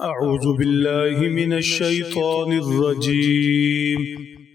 أعوذ بالله من الشيطان الرجيم.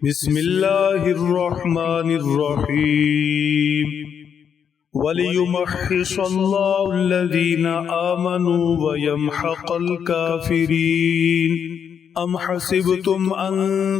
بسم الله الرحمن الرحيم. وليمحص الله الذين آمنوا ويمحق الكافرين. أم حسبتم أن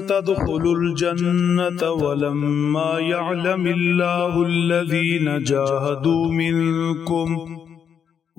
تدخلوا الجنة ولما يعلم الله الذين جاهدوا منكم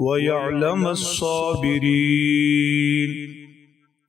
ويعلم الصابرين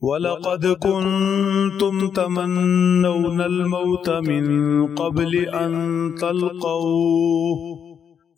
ولقد كنتم تمنون الموت من قبل أن تلقوه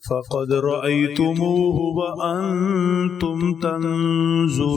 فقد رأيتموه وأنتم تنظرون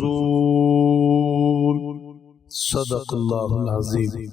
صدق اللہ العظیم۔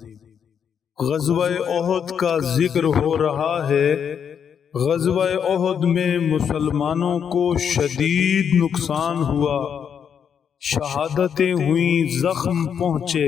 غزوہ احد کا ذکر ہو رہا ہے۔ غزوہ احد میں مسلمانوں کو شدید نقصان ہوا۔ شہادتیں ہوئیں، زخم پہنچے۔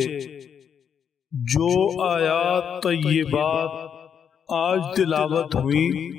جو آیات طیبات آج تلاوت ہوئیں،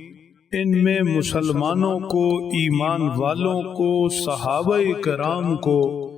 ان میں مسلمانوں کو، ایمان والوں کو، صحابہ کرام کو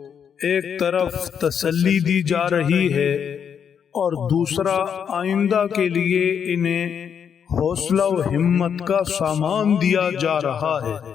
ایک طرف تسلی دی جا رہی ہے اور دوسرا آئندہ کے لیے انہیں حوصلہ و ہمت کا سامان دیا جا رہا ہے۔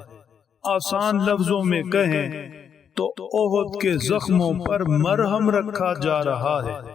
آسان لفظوں میں کہیں تو عہد کے زخموں پر مرہم رکھا جا رہا ہے۔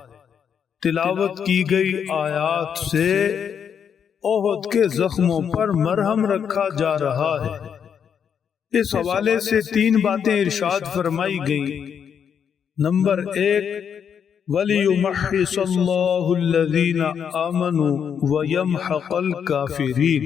تلاوت کی گئی آیات سے عہد کے زخموں پر مرہم رکھا جا رہا ہے۔ اس حوالے سے تین باتیں ارشاد فرمائی گئیں۔ نمبر ایک وَلِيُمَحِّصَ اللَّهُ الَّذِينَ آمَنُوا وَيَمْحَقَ الْكَافِرِينَ.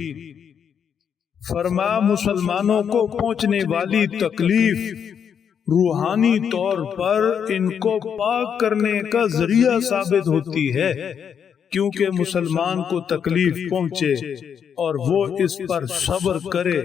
فرما مسلمانوں کو پہنچنے والی تکلیف روحانی طور پر ان کو پاک کرنے کا ذریعہ ثابت ہوتی ہے کیونکہ مسلمان کو تکلیف پہنچے اور وہ اس پر صبر کرے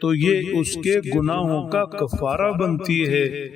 تو یہ اس کے گناہوں کا کفارہ بنتی ہے۔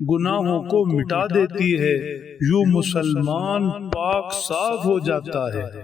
گناہوں کو مٹا دیتی ہے۔ یوں مسلمان پاک صاف ہو جاتا ہے۔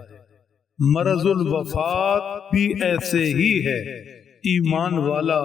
مرض الوفات بھی ایسے ہی ہے۔ ایمان والا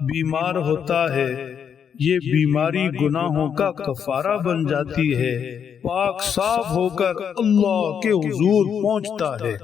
بیمار ہوتا ہے۔ یہ بیماری گناہوں کا کفارہ بن جاتی ہے۔ پاک صاف ہو کر اللہ کے حضور پہنچتا ہے۔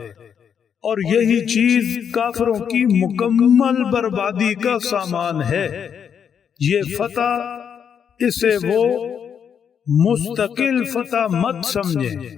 اور یہی چیز کافروں کی مکمل بربادی کا سامان ہے۔ یہ فتح اسے وہ مستقل فتح مت سمجھے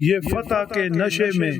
یہ فتح کے نشے میں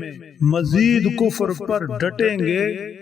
مزید کفر پر ڈٹیں گے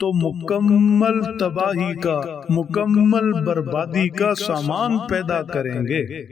تو مکمل تباہی کا، مکمل بربادی کا سامان پیدا کریں گے۔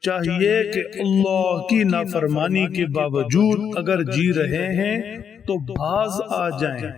چاہیے کہ اللہ کی نافرمانی کے باوجود اگر جی رہے ہیں تو باز آ جائیں،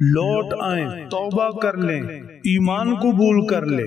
لوٹ آئیں، توبہ کر لیں، ایمان قبول کر لیں۔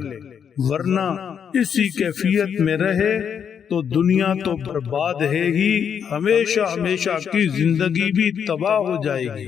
ورنہ اسی کیفیت میں رہے تو دنیا تو برباد ہے ہی، ہمیشہ ہمیشہ کی زندگی بھی تباہ ہو جائے گی۔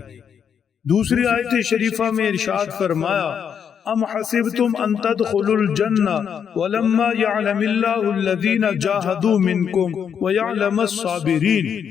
دوسری آیت شریفہ میں ارشاد فرمایا، ام حسبتم ان تدخلوا الجنہ ولما يعلم الله الذين جاهدوا منكم ويعلم الصابرين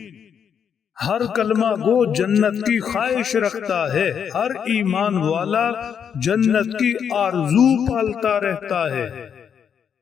ہر کلمہ گو جنت کی خواہش رکھتا ہے، ہر ایمان والا جنت کی آرزو پالتا رہتا ہے۔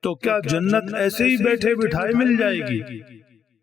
تو کیا جنت ایسے ہی بیٹھے بٹھائے مل جائے گی؟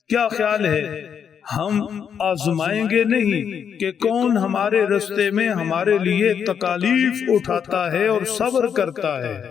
کیا خیال ہے؟ ہم آزمائیں گے نہیں کہ کون ہمارے رستے میں ہمارے لیے تکالیف اٹھاتا ہے اور صبر کرتا ہے۔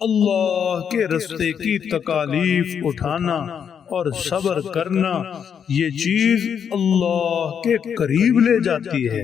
اللہ کے رستے کی تکالیف اٹھانا اور صبر کرنا یہ چیز اللہ کے قریب لے جاتی ہے۔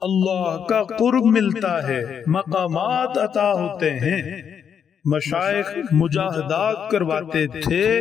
اللہ کا قرب ملتا ہے۔ مقامات عطا ہوتے ہیں۔ مشائق مجاہدات کرواتے تھے۔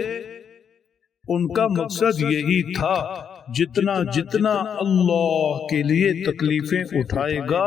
ان کا مقصد یہی تھا، جتنا جتنا اللہ کے لیے تکلیفیں اٹھائے گا،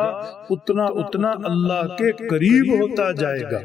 اتنا اتنا اللہ کے قریب ہوتا جائے گا۔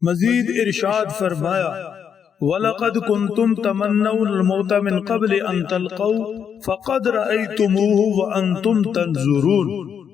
مزید ارشاد فرمایا، وَلَقَدْ كُنْتُمْ تَمَنَّوْنَ الْمَوْتَ مِنْ قَبْلِ أَن تَلْقَوْا فَقَدْ رَأَيْتُمُوهُ وَأَنْتُمْ تَنْظُرُونَ۔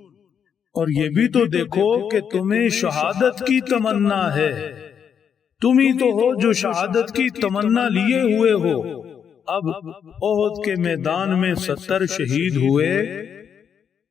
اور یہ بھی تو دیکھو کہ تمہیں شہادت کی تمنا ہے۔ تم ہی تو ہو جو شہادت کی تمنا لیے ہوئے ہو۔ اب عہد کے میدان میں ستر شہید ہوئے۔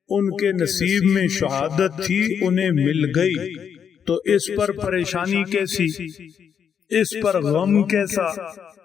ان کے نصیب میں شہادت تھی، انہیں مل گئی۔ تو اس پر پریشانی کیسی؟ اس پر غم کیسا؟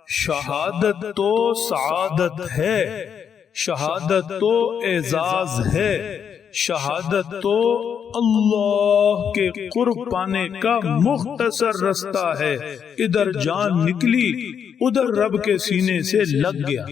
شہادت تو سعادت ہے، شہادت تو اعزاز ہے۔ شہادت تو اللہ کے قرب پانے کا مختصر رستہ ہے۔ ادھر جان نکلی، ادھر رب کے سینے سے لگ گیا۔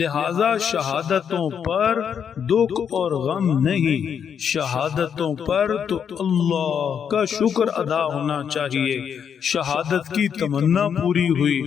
لہذا شہادتوں پر دکھ اور غم نہیں۔ شہادتوں پر تو اللہ کا شکر ادا ہونا چاہیے۔ شہادت کی تمنا پوری ہوئی۔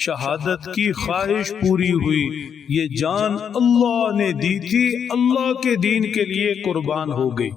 شہادت کی خواہش پوری ہوئی یہ جان اللہ نے دی تھی اللہ کے دین کے لیے قربان ہو گئی۔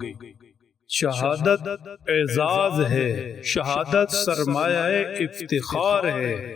شہادت اعزاز ہے شہادت سرمایہ افتخار ہے۔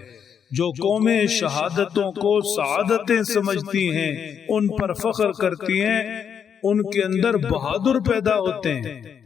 جو قومیں شہادتوں کو سعادتیں سمجھتی ہیں ان پر فخر کرتی ہیں ان کے اندر بہادر پیدا ہوتے ہیں۔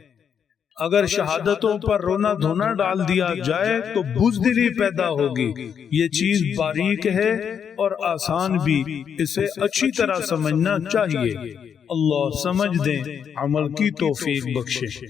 اگر شہادتوں پر رونا دھونا ڈال دیا جائے تو بزدلی پیدا ہوگی۔ یہ چیز باریک ہے اور آسان بھی۔ اسے اچھی طرح سمجھنا چاہیے۔ اللہ سمجھ دیں عمل کی توفیق بخشے۔